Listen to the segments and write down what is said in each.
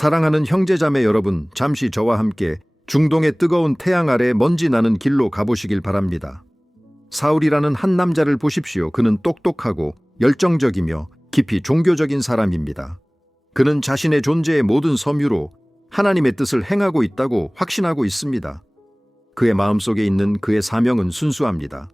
사랑하는 형제자매 여러분, 잠시 저와 함께 중동의 뜨거운 태양 아래 먼지 나는 길로 가보시길 바랍니다. 사울이라는 한 남자를 보십시오. 그는 똑똑하고 열정적이며 깊이 종교적인 사람입니다. 그는 자신의 존재의 모든 섬유로 하나님의 뜻을 행하고 있다고 확신하고 있습니다. 그의 마음속에 있는 그의 사명은 순수합니다.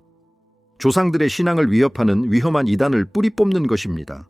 조상들의 신앙을 위협하는 위험한 이단을 뿌리 뽑는 것입니다.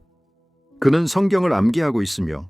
그는 성경을 암기하고 있으며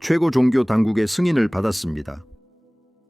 최고 종교 당국의 승인을 받았습니다.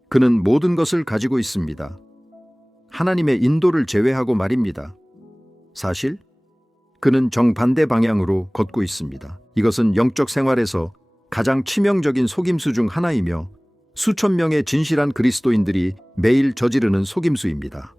그는 모든 것을 가지고 있습니다. 하나님의 인도를 제외하고 말입니다. 사실 그는 정반대 방향으로 걷고 있습니다. 이것은 영적 생활에서 가장 치명적인 속임수 중 하나이며 수천 명의 진실한 그리스도인들이 매일 저지르는 속임수입니다.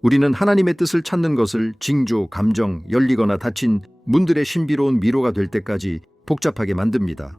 우리는 하나님의 뜻을 찾는 것을 징조, 감정, 열리거나 닫힌 문들의 신비로운 미로가 될 때까지 복잡하게 만듭니다.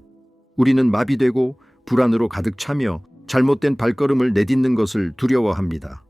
우리는 마비되고 불안으로 가득 차며 잘못된 발걸음을 내딛는 것을 두려워합니다.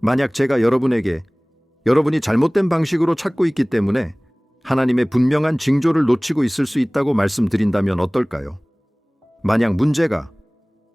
만약 제가 여러분에게 여러분이 잘못된 방식으로 찾고 있기 때문에 하나님의 분명한 징조를 놓치고 있을 수 있다고 말씀드린다면 어떨까요? 만약 문제가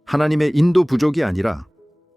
하나님의 인도 부족이 아니라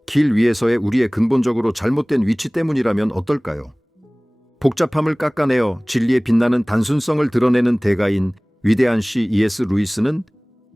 길 위에서의 우리의 근본적으로 잘못된 위치 때문이라면 어떨까요? 복잡함을 깎아내어 진리에 빛나는 단순성을 드러내는 대가인 위대한 시 E.S. 루이스는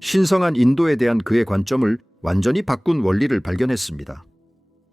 신성한 인도에 대한 그의 관점을 완전히 바꾼 원리를 발견했습니다.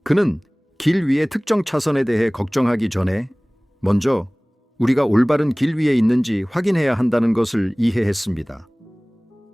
그는 길 위의 특정 차선에 대해 걱정하기 전에 먼저 우리가 올바른 길 위에 있는지 확인해야 한다는 것을 이해했습니다.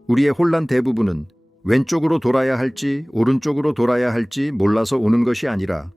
우리의 혼란 대부분은 왼쪽으로 돌아야 할지 오른쪽으로 돌아야 할지 몰라서 오는 것이 아니라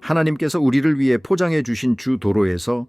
하나님께서 우리를 위해 포장해 주신 주 도로에서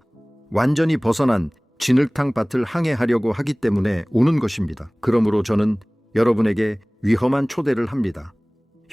완전히 벗어난 진흙탕 밭을 항해하려고 하기 때문에 오는 것입니다. 그러므로 저는 여러분에게 위험한 초대를 합니다.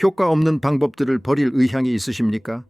효과 없는 방법들을 버릴 의향이 있으십니까?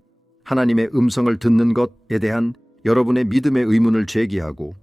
하나님의 음성을 듣는 것에 대한 여러분의 믿음의 의문을 제기하고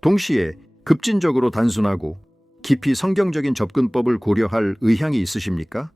동시에 급진적으로 단순하고 깊이 성경적인 접근법을 고려할 의향이 있으십니까?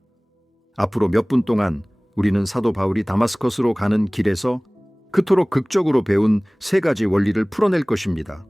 앞으로 몇 분 동안 우리는 사도 바울이 다마스커스로 가는 길에서 그토록 극적으로 배운 세 가지 원리를 풀어낼 것입니다.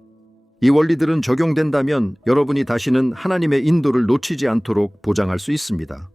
이 원리들은 적용된다면 여러분이 다시는 하나님의 인도를 놓치지 않도록 보장할 수 있습니다.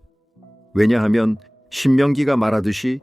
왜냐하면 신명기가 말하듯이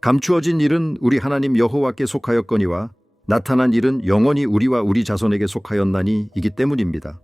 감추어진 일은 우리 하나님 여호와께 속하였거니와 나타난 일은 영원히 우리와 우리 자손에게 속하였나니 이기 때문입니다.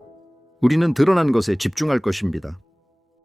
우리는 드러난 것에 집중할 것입니다.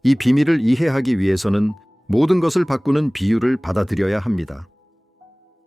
이 비밀을 이해하기 위해서는 모든 것을 바꾸는 비유를 받아들여야 합니다.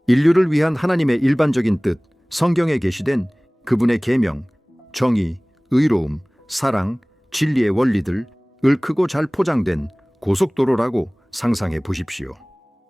인류를 위한 하나님의 일반적인 뜻, 성경에 게시된 그분의 계명, 정의, 의로움, 사랑, 진리의 원리들, 을 크고 잘 포장된 고속도로라고 상상해 보십시오.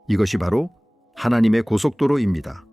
이것이 바로 하나님의 고속도로입니다.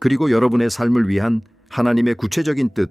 그리고 여러분의 삶을 위한 하나님의 구체적인 뜻,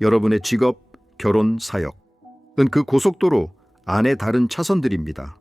여러분의 직업, 결혼, 사역은 그 고속도로 안에 다른 차선들입니다.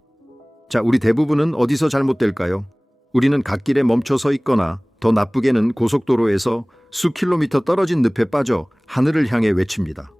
자, 우리 대부분은 어디서 잘못될까요? 우리는 갓길에 멈춰 서 있거나 더 나쁘게는 고속도로에서 수 킬로미터 떨어진 늪에 빠져 하늘을 향해 외칩니다.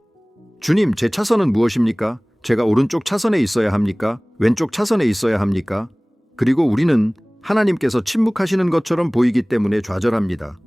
주님, 제 차선은 무엇입니까? 제가 오른쪽 차선에 있어야 합니까? 왼쪽 차선에 있어야 합니까? 그리고 우리는 하나님께서 침묵하시는 것처럼 보이기 때문에 좌절합니다.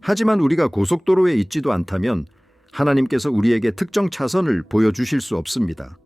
하지만 우리가 고속도로에 있지도 않다면 하나님께서 우리에게 특정 차선을 보여주실 수 없습니다.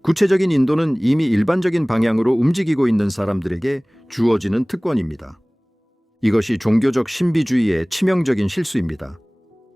구체적인 인도는 이미 일반적인 방향으로 움직이고 있는 사람들에게 주어지는 특권입니다. 이것이 종교적 신비주의의 치명적인 실수입니다.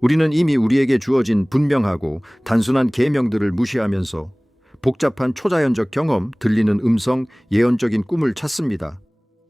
우리는 이미 우리에게 주어진 분명하고 단순한 계명들을 무시하면서 복잡한 초자연적 경험, 들리는 음성, 예언적인 꿈을 찾습니다.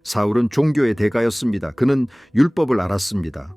사울은 종교의 대가였습니다. 그는 율법을 알았습니다.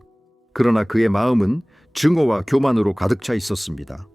그러나 그의 마음은 증오와 교만으로 가득 차 있었습니다.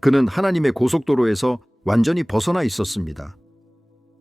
그는 하나님의 고속도로에서 완전히 벗어나 있었습니다.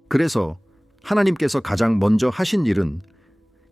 그래서 하나님께서 가장 먼저 하신 일은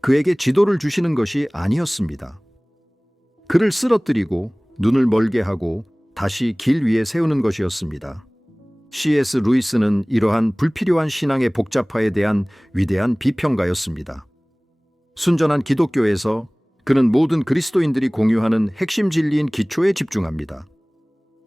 그에게 지도를 주시는 것이 아니었습니다. 그를 쓰러뜨리고 눈을 멀게 하고 다시 길 위에 세우는 것이었습니다. C.S. 루이스는 이러한 불필요한 신앙의 복잡화에 대한 위대한 비평가였습니다. 순전한 기독교에서 그는 모든 그리스도인들이 공유하는 핵심 진리인 기초에 집중합니다.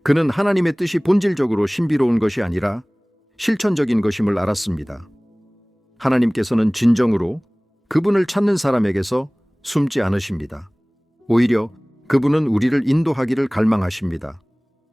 그는 하나님의 뜻이 본질적으로 신비로운 것이 아니라 실천적인 것임을 알았습니다. 하나님께서는 진정으로 그분을 찾는 사람에게서 숨지 않으십니다. 오히려 그분은 우리를 인도하기를 갈망하십니다.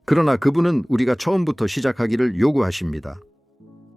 그러나 그분은 우리가 처음부터 시작하기를 요구하십니다.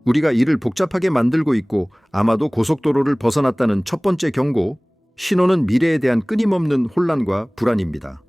우리가 일을 복잡하게 만들고 있고 아마도 고속도로를 벗어났다는 첫 번째 경고, 신호는 미래에 대한 끊임없는 혼란과 불안입니다.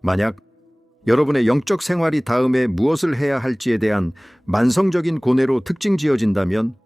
만약 여러분의 영적 생활이 다음에 무엇을 해야 할지에 대한 만성적인 고뇌로 특징 지어진다면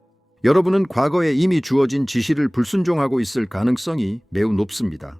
여러분은 과거에 이미 주어진 지시를 불순종하고 있을 가능성이 매우 높습니다.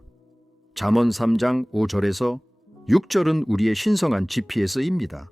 잠언 3장 5절에서 6절은 우리의 신성한 GPS입니다.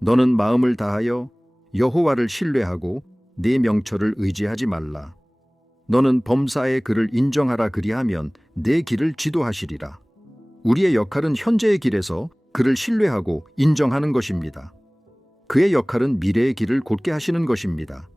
너는 마음을 다하여 여호와를 신뢰하고 내 명철을 의지하지 말라. 너는 범사의 그를 인정하라 그리하면 내 길을 지도하시리라. 우리의 역할은 현재의 길에서 그를 신뢰하고 인정하는 것입니다. 그의 역할은 미래의 길을 곧게 하시는 것입니다.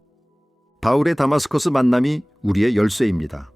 바울의 다마스커스 만남이 우리의 열쇠입니다.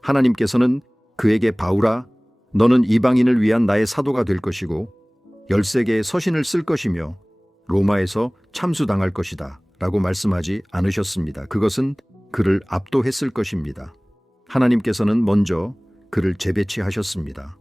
하나님께서는 그에게 바울아, 너는 이방인을 위한 나의 사도가 될 것이고 열세 개의 서신을 쓸 것이며 로마에서 참수당할 것이다. 라고 말씀하지 않으셨습니다. 그것은 그를 압도했을 것입니다. 하나님께서는 먼저 그를 재배치하셨습니다.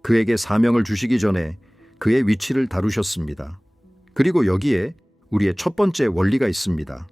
그에게 사명을 주시기 전에 그의 위치를 다루셨습니다. 그리고 여기에 우리의 첫 번째 원리가 있습니다.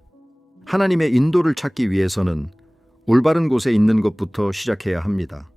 하나님의 인도를 찾기 위해서는 올바른 곳에 있는 것부터 시작해야 합니다.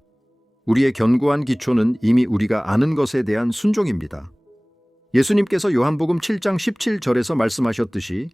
우리의 견고한 기초는 이미 우리가 아는 것에 대한 순종입니다. 예수님께서 요한복음 7장 17절에서 말씀하셨듯이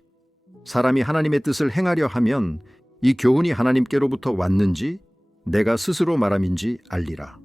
사람이 하나님의 뜻을 행하려 하면 이 교훈이 하나님께로부터 왔는지 내가 스스로 말함인지 알리라.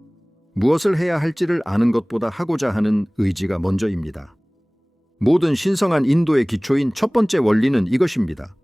무엇을 해야 할지를 아는 것보다 하고자 하는 의지가 먼저입니다. 모든 신성한 인도의 기초인 첫 번째 원리는 이것입니다.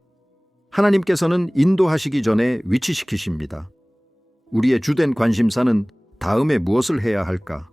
하나님께서는 인도하시기 전에 위치시키십니다. 우리의 주된 관심사는 다음에 무엇을 해야 할까?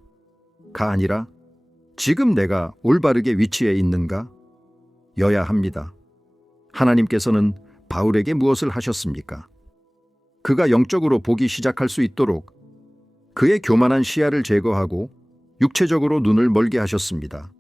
가 아니라 지금 내가 올바르게 위치해 있는가? 여야 합니다. 하나님께서는 바울에게 무엇을 하셨습니까? 그가 영적으로 보기 시작할 수 있도록 그의 교만한 시야를 제거하고 육체적으로 눈을 멀게 하셨습니다.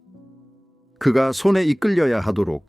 그가 손에 이끌려야 하도록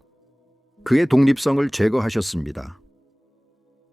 그의 독립성을 제거하셨습니다.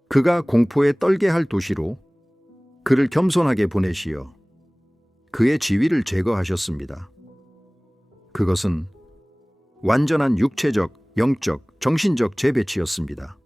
그가 공포에 떨게 할 도시로 그를 겸손하게 보내시어 그의 지위를 제거하셨습니다. 그것은 완전한 육체적, 영적, 정신적 재배치였습니다.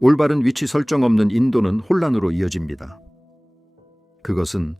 올바른 위치 설정 없는 인도는 혼란으로 이어집니다. 그것은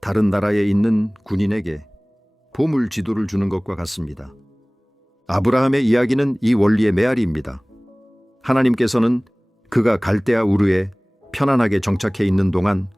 다른 나라에 있는 군인에게 보물 지도를 주는 것과 같습니다. 아브라함의 이야기는 이 원리의 메아리입니다. 하나님께서는 그가 갈대아 우르에 편안하게 정착해 있는 동안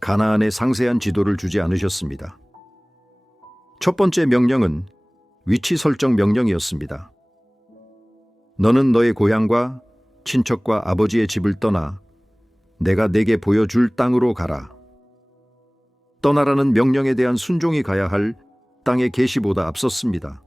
가나안의 상세한 지도를 주지 않으셨습니다. 첫 번째 명령은 위치 설정 명령이었습니다. 너는 너의 고향과 친척과 아버지의 집을 떠나 내가 내게 보여줄 땅으로 가라. 떠나라는 명령에 대한 순종이 가야 할 땅의 계시보다 앞섰습니다.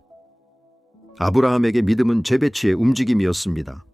아브라함에게 믿음은 재배치의 움직임이었습니다.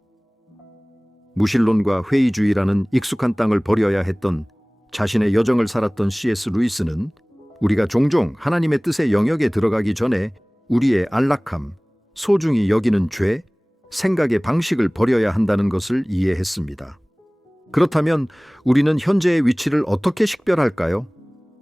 무신론과 회의주의라는 익숙한 땅을 버려야 했던 자신의 여정을 살았던 C.S. 루이스는 우리가 종종 하나님의 뜻의 영역에 들어가기 전에 우리의 안락함, 소중히 여기는 죄, 생각의 방식을 버려야 한다는 것을 이해했습니다. 그렇다면 우리는 현재의 위치를 어떻게 식별할까요?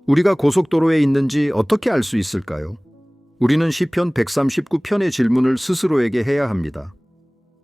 우리가 고속도로에 있는지 어떻게 알 수 있을까요? 우리는 시편 139편의 질문을 스스로에게 해야 합니다.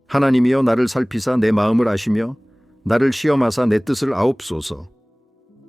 하나님이여 나를 살피사 내 마음을 아시며 나를 시험하사 내 뜻을 아옵소서.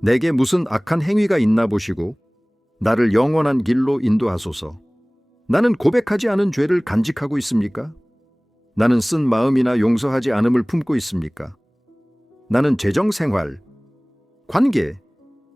내게 무슨 악한 행위가 있나 보시고 나를 영원한 길로 인도하소서. 나는 고백하지 않은 죄를 간직하고 있습니까? 나는 쓴 마음이나 용서하지 않음을 품고 있습니까? 나는 재정 생활, 관계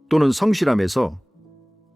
또는 성실함에서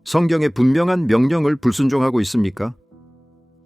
성경의 분명한 명령을 불순종하고 있습니까?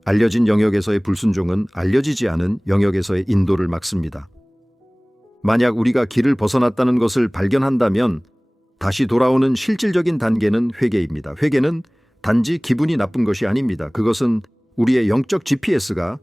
알려진 영역에서의 불순종은 알려지지 않은 영역에서의 인도를 막습니다. 만약 우리가 길을 벗어났다는 것을 발견한다면 다시 돌아오는 실질적인 단계는 회개입니다. 회개는 단지 기분이 나쁜 것이 아닙니다. 그것은 우리의 영적 GPS가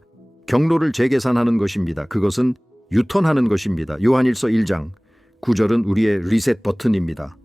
경로를 재계산하는 것입니다. 그것은 유턴하는 것입니다. 요한일서 1장 9절은 우리의 리셋 버튼입니다.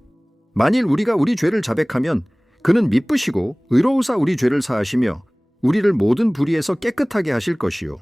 만일 우리가 우리 죄를 자백하면 그는 미쁘시고 의로우사 우리 죄를 사하시며 우리를 모든 불의에서 깨끗하게 하실 것이요.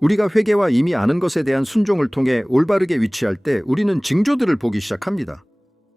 우리가 회개와 이미 아는 것에 대한 순종을 통해 올바르게 위치할 때 우리는 징조들을 보기 시작합니다.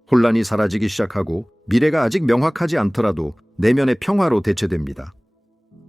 혼란이 사라지기 시작하고 미래가 아직 명확하지 않더라도 내면의 평화로 대체됩니다.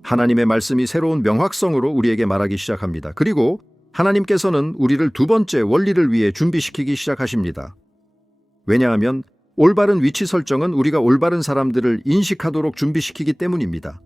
하나님의 말씀이 새로운 명확성으로 우리에게 말하기 시작합니다. 그리고 하나님께서는 우리를 두 번째 원리를 위해 준비시키기 시작하십니다. 왜냐하면 올바른 위치 설정은 우리가 올바른 사람들을 인식하도록 준비시키기 때문입니다.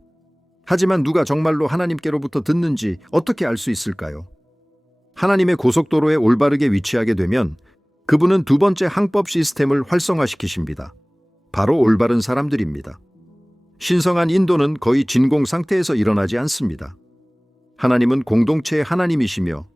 하지만 누가 정말로 하나님께로부터 듣는지 어떻게 알 수 있을까요? 하나님의 고속도로에 올바르게 위치하게 되면 그분은 두 번째 항법 시스템을 활성화시키십니다. 바로 올바른 사람들입니다. 신성한 인도는 거의 진공 상태에서 일어나지 않습니다. 하나님은 공동체의 하나님이시며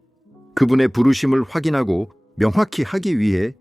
그분의 부르심을 확인하고 명확히 하기 위해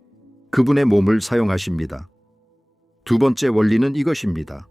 그분의 몸을 사용하십니다. 두 번째 원리는 이것입니다.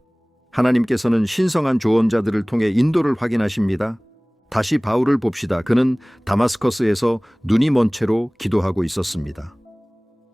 하나님께서는 신성한 조언자들을 통해 인도를 확인하십니다. 다시 바울을 봅시다. 그는 다마스커스에서 눈이 먼 채로 기도하고 있었습니다.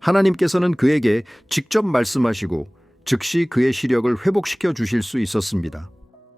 하나님께서는 그에게 직접 말씀하시고 즉시 그의 시력을 회복시켜 주실 수 있었습니다.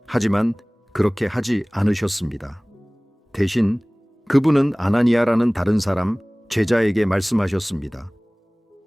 하지만 그렇게 하지 않으셨습니다. 대신 그분은 아나니아라는 다른 사람 제자에게 말씀하셨습니다.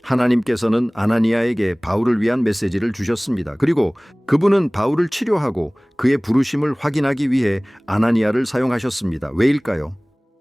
하나님께서는 아나니아에게 바울을 위한 메시지를 주셨습니다. 그리고 그분은 바울을 치료하고 그의 부르심을 확인하기 위해 아나니아를 사용하셨습니다. 왜일까요?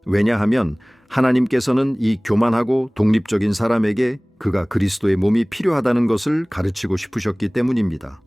왜냐하면 하나님께서는 이 교만하고 독립적인 사람에게 그가 그리스도의 몸이 필요하다는 것을 가르치고 싶으셨기 때문입니다.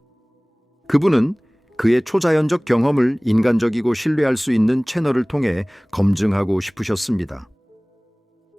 그분은 그의 초자연적 경험을 인간적이고 신뢰할 수 있는 채널을 통해 검증하고 싶으셨습니다.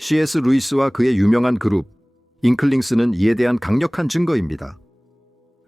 C.S. 루이스와 그의 유명한 그룹 잉클링스는 이에 대한 강력한 증거입니다.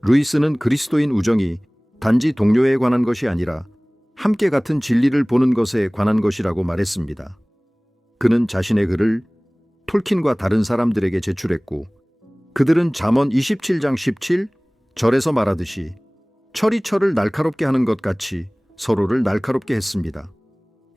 루이스는 그리스도인 우정이 단지 동료에 관한 것이 아니라 함께 같은 진리를 보는 것에 관한 것이라고 말했습니다. 그는 자신의 글을 톨킨과 다른 사람들에게 제출했고 그들은 잠언 27장 17 절에서 말하듯이 철이 철을 날카롭게 하는 것 같이 서로를 날카롭게 했습니다.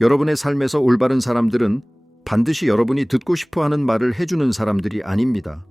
여러분의 삶에서 올바른 사람들은 반드시 여러분이 듣고 싶어 하는 말을 해주는 사람들이 아닙니다.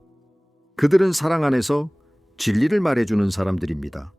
그들은 사랑 안에서 진리를 말해주는 사람들입니다.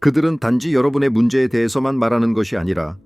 그들은 단지 여러분의 문제에 대해서만 말하는 것이 아니라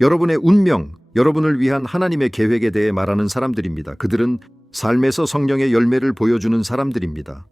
여러분의 운명, 여러분을 위한 하나님의 계획에 대해 말하는 사람들입니다. 그들은 삶에서 성령의 열매를 보여주는 사람들입니다.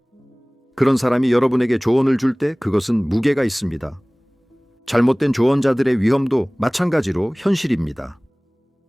그런 사람이 여러분에게 조언을 줄 때 그것은 무게가 있습니다. 잘못된 조언자들의 위험도 마찬가지로 현실입니다.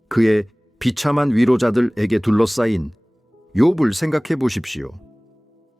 그의 비참한 위로자들에게 둘러싸인 욥을 생각해 보십시오.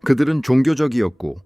그들은 종교적이었고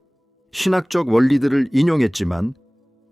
신학적 원리들을 인용했지만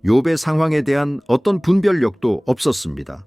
욥의 상황에 대한 어떤 분별력도 없었습니다.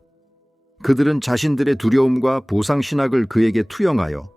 그들은 자신들의 두려움과 보상 신학을 그에게 투영하여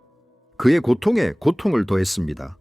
그의 고통에 고통을 더했습니다.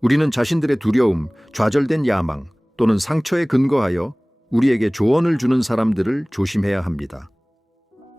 우리는 자신들의 두려움, 좌절된 야망 또는 상처에 근거하여 우리에게 조언을 주는 사람들을 조심해야 합니다.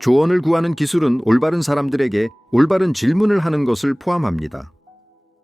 조언을 구하는 기술은 올바른 사람들에게 올바른 질문을 하는 것을 포함합니다.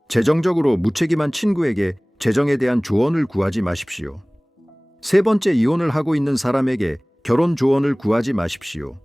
재정적으로 무책임한 친구에게 재정에 대한 조언을 구하지 마십시오. 세 번째 이혼을 하고 있는 사람에게 결혼 조언을 구하지 마십시오.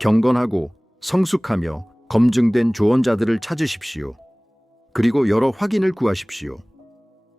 경건하고 성숙하며 검증된 조언자들을 찾으십시오. 그리고 여러 확인을 구하십시오.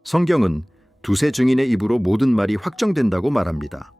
성경은 두세 증인의 입으로 모든 말이 확정된다고 말합니다.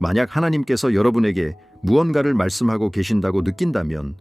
만약 하나님께서 여러분에게 무언가를 말씀하고 계신다고 느낀다면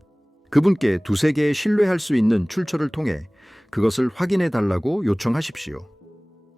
그분께 두세 개의 신뢰할 수 있는 출처를 통해 그것을 확인해 달라고 요청하십시오.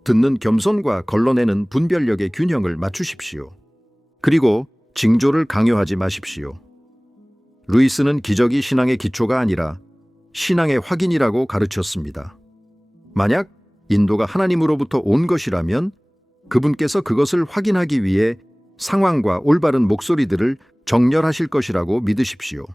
듣는 겸손과 걸러내는 분별력의 균형을 맞추십시오. 그리고 징조를 강요하지 마십시오. 루이스는 기적이 신앙의 기초가 아니라 신앙의 확인이라고 가르쳤습니다. 만약 인도가 하나님으로부터 온 것이라면 그분께서 그것을 확인하기 위해 상황과 올바른 목소리들을 정렬하실 것이라고 믿으십시오.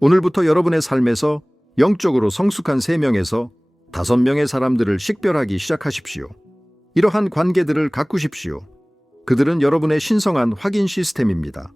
오늘부터 여러분의 삶에서 영적으로 성숙한 세 명에서 다섯 명의 사람들을 식별하기 시작하십시오. 이러한 관계들을 가꾸십시오. 그들은 여러분의 신성한 확인 시스템입니다.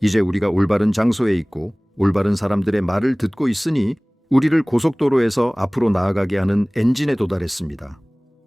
이제 우리가 올바른 장소에 있고 올바른 사람들의 말을 듣고 있으니 우리를 고속도로에서 앞으로 나아가게 하는 엔진에 도달했습니다.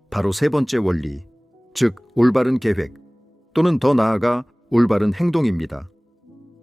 바로 세 번째 원리, 즉 올바른 계획 또는 더 나아가 올바른 행동입니다.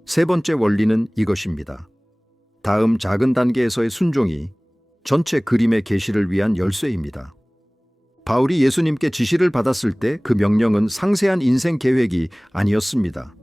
세 번째 원리는 이것입니다. 다음 작은 단계에서의 순종이 전체 그림의 계시를 위한 열쇠입니다. 바울이 예수님께 지시를 받았을 때 그 명령은 상세한 인생 계획이 아니었습니다.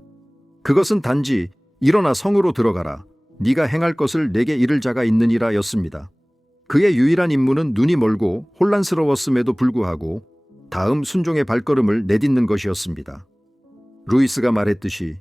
그것은 단지 일어나 성으로 들어가라. 네가 행할 것을 내게 이를 자가 있느니라였습니다. 그의 유일한 임무는 눈이 멀고 혼란스러웠음에도 불구하고 다음 순종의 발걸음을 내딛는 것이었습니다. 루이스가 말했듯이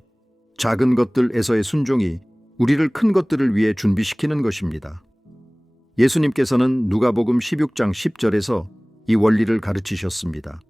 작은 것들에서의 순종이 우리를 큰 것들을 위해 준비시키는 것입니다. 예수님께서는 누가복음 16장 10절에서 이 원리를 가르치셨습니다.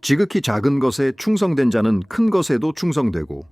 지극히 작은 것에 충성된 자는 큰 것에도 충성되고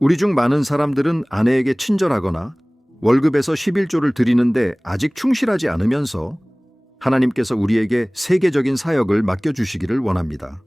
우리 중 많은 사람들은 아내에게 친절하거나 월급에서 11조를 드리는데 아직 충실하지 않으면서 하나님께서 우리에게 세계적인 사역을 맡겨주시기를 원합니다.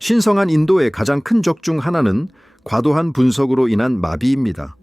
신성한 인도의 가장 큰 적 중 하나는 과도한 분석으로 인한 마비입니다.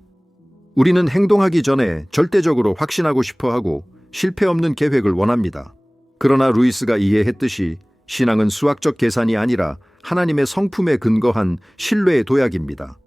우리는 행동하기 전에 절대적으로 확신하고 싶어 하고 실패 없는 계획을 원합니다. 그러나 루이스가 이해했듯이 신앙은 수학적 계산이 아니라 하나님의 성품에 근거한 신뢰의 도약입니다.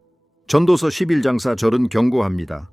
전도서 11장 4절은 경고합니다.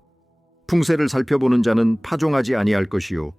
풍세를 살펴보는 자는 파종하지 아니할 것이요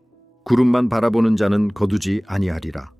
구름만 바라보는 자는 거두지 아니하리라.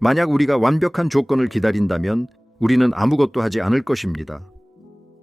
만약 우리가 완벽한 조건을 기다린다면 우리는 아무것도 하지 않을 것입니다.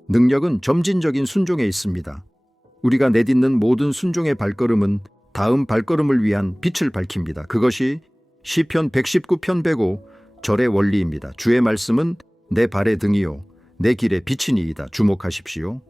능력은 점진적인 순종에 있습니다. 우리가 내딛는 모든 순종의 발걸음은 다음 발걸음을 위한 빛을 밝힙니다. 그것이 시편 119편 105 절의 원리입니다. 주의 말씀은 내 발의 등이요 내 길의 빛이니이다. 주목하십시오.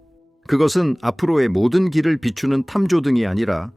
그것은 앞으로의 모든 길을 비추는 탐조등이 아니라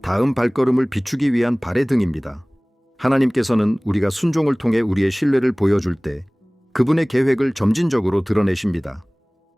다음 발걸음을 비추기 위한 발의 등입니다. 하나님께서는 우리가 순종을 통해 우리의 신뢰를 보여줄 때 그분의 계획을 점진적으로 드러내십니다.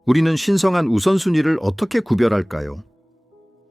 우리는 신성한 우선순위를 어떻게 구별할까요?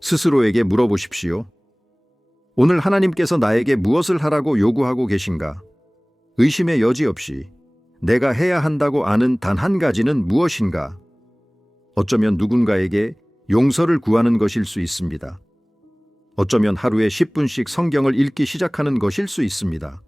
스스로에게 물어보십시오. 오늘 하나님께서 나에게 무엇을 하라고 요구하고 계신가? 의심의 여지 없이 내가 해야 한다고 아는 단 한 가지는 무엇인가? 어쩌면 누군가에게 용서를 구하는 것일 수 있습니다. 어쩌면 하루에 10분씩 성경을 읽기 시작하는 것일 수 있습니다.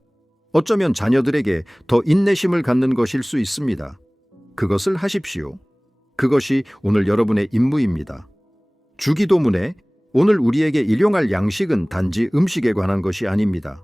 어쩌면 자녀들에게 더 인내심을 갖는 것일 수 있습니다. 그것을 하십시오. 그것이 오늘 여러분의 임무입니다. 주기도문에 오늘 우리에게 일용할 양식은 단지 음식에 관한 것이 아닙니다.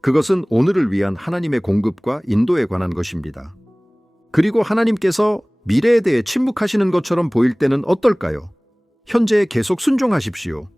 그것은 오늘을 위한 하나님의 공급과 인도에 관한 것입니다. 그리고 하나님께서 미래에 대해 침묵하시는 것처럼 보일 때는 어떨까요? 현재에 계속 순종하십시오.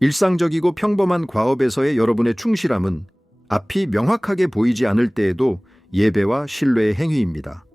일상적이고 평범한 과업에서의 여러분의 충실함은 앞이 명확하게 보이지 않을 때에도 예배와 신뢰의 행위입니다.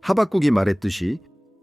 하박국이 말했듯이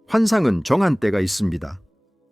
환상은 정한 때가 있습니다.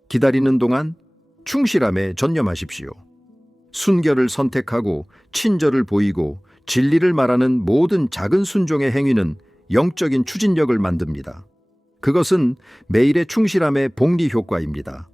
기다리는 동안 충실함에 전념하십시오. 순결을 선택하고 친절을 보이고 진리를 말하는 모든 작은 순종의 행위는 영적인 추진력을 만듭니다. 그것은 매일의 충실함의 복리 효과입니다.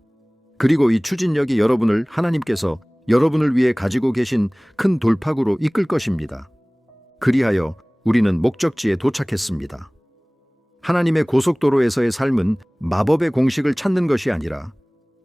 그리고 이 추진력이 여러분을 하나님께서 여러분을 위해 가지고 계신 큰 돌파구로 이끌 것입니다. 그리하여 우리는 목적지에 도착했습니다. 하나님의 고속도로에서의 삶은 마법의 공식을 찾는 것이 아니라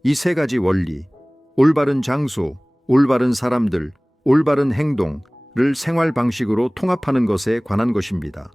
이 세 가지 원리, 올바른 장소, 올바른 사람들, 올바른 행동을 생활 방식으로 통합하는 것에 관한 것입니다.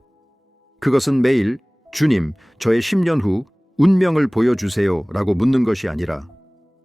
그것은 매일 주님, 저의 10년 후 운명을 보여주세요 라고 묻는 것이 아니라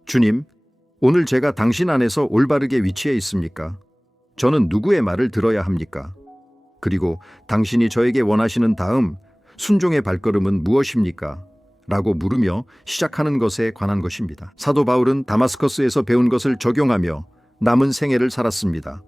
주님, 오늘 제가 당신 안에서 올바르게 위치해 있습니까? 저는 누구의 말을 들어야 합니까? 그리고 당신이 저에게 원하시는 다음 순종의 발걸음은 무엇입니까? 라고 물으며 시작하는 것에 관한 것입니다. 사도 바울은 다마스커스에서 배운 것을 적용하며 남은 생애를 살았습니다.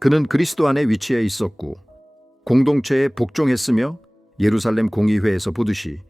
그는 그리스도 안에 위치해 있었고 공동체에 복종했으며 예루살렘 공의회에서 보듯이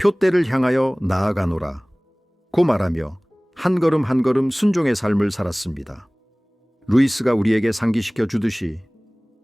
표대를 향하여 나아가노라 고 말하며 한 걸음 한 걸음 순종의 삶을 살았습니다. 루이스가 우리에게 상기시켜 주듯이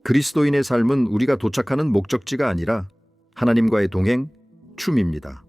그리스도인의 삶은 우리가 도착하는 목적지가 아니라 하나님과의 동행, 춤입니다.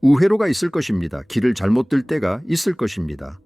우회로가 있을 것입니다. 길을 잘못 들 때가 있을 것입니다.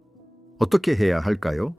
어떻게 해야 할까요?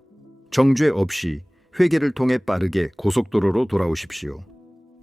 정죄 없이 회개를 통해 빠르게 고속도로로 돌아오십시오.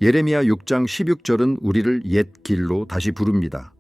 예레미야 6장 16절은 우리를 옛 길로 다시 부릅니다.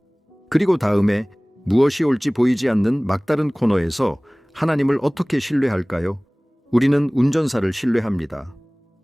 그리고 다음에 무엇이 올지 보이지 않는 막다른 코너에서 하나님을 어떻게 신뢰할까요? 우리는 운전사를 신뢰합니다.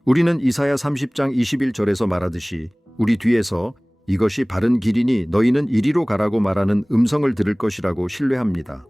우리는 이사야 30장 21절에서 말하듯이 우리 뒤에서 이것이 바른 길이니 너희는 이리로 가라고 말하는 음성을 들을 것이라고 신뢰합니다.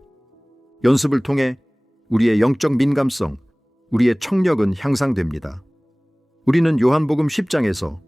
연습을 통해 우리의 영적 민감성, 우리의 청력은 향상됩니다. 우리는 요한복음 10장에서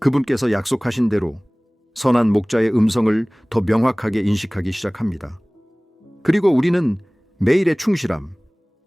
그분께서 약속하신 대로 선한 목자의 음성을 더 명확하게 인식하기 시작합니다. 그리고 우리는 매일의 충실함,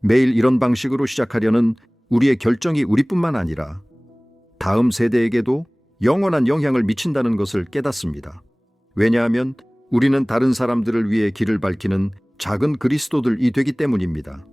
매일 이런 방식으로 시작하려는 우리의 결정이 우리뿐만 아니라 다음 세대에게도 영원한 영향을 미친다는 것을 깨닫습니다. 왜냐하면 우리는 다른 사람들을 위해 길을 밝히는 작은 그리스도들이 되기 때문입니다.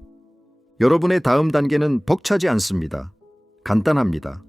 여러분의 다음 단계는 벅차지 않습니다. 간단합니다.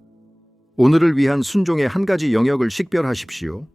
오늘을 위한 순종의 한 가지 영역을 식별하십시오.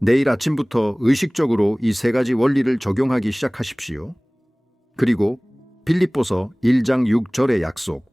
내일 아침부터 의식적으로 이 세 가지 원리를 적용하기 시작하십시오. 그리고 빌립보서 1장 6절의 약속.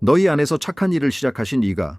너희 안에서 착한 일을 시작하신 이가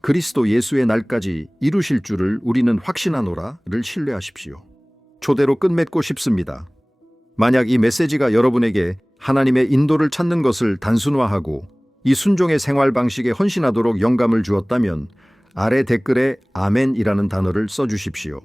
그리스도 예수의 날까지 이루실 줄을 우리는 확신하노라를 신뢰하십시오. 초대로 끝맺고 싶습니다. 만약 이 메시지가 여러분에게 하나님의 인도를 찾는 것을 단순화하고 이 순종의 생활 방식에 헌신하도록 영감을 주었다면 아래 댓글에 아멘이라는 단어를 써주십시오.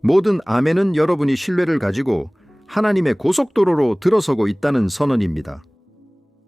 모든 아멘은 여러분이 신뢰를 가지고 하나님의 고속도로로 들어서고 있다는 선언입니다.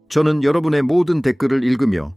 저는 여러분의 모든 댓글을 읽으며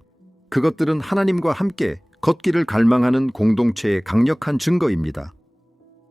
그것들은 하나님과 함께 걷기를 갈망하는 공동체의 강력한 증거입니다.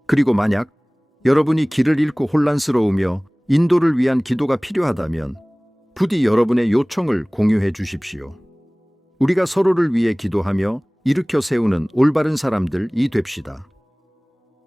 그리고 만약 여러분이 길을 잃고 혼란스러우며 인도를 위한 기도가 필요하다면 부디 여러분의 요청을 공유해 주십시오. 우리가 서로를 위해 기도하며 일으켜 세우는 올바른 사람들이 됩시다.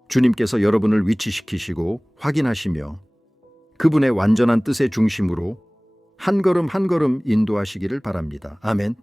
주님께서 여러분을 위치시키시고 확인하시며 그분의 완전한 뜻의 중심으로 한 걸음 한 걸음 인도하시기를 바랍니다. 아멘.